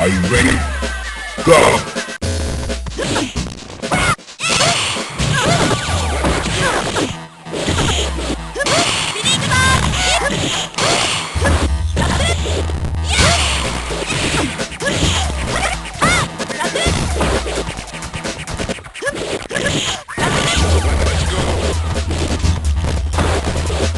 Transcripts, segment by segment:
Are you ready? Go!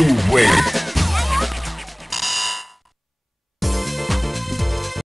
New wave.